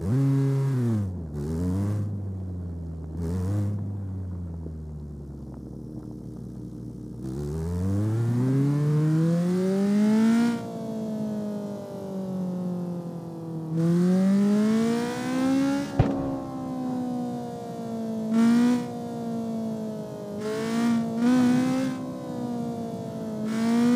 Mm-hmm.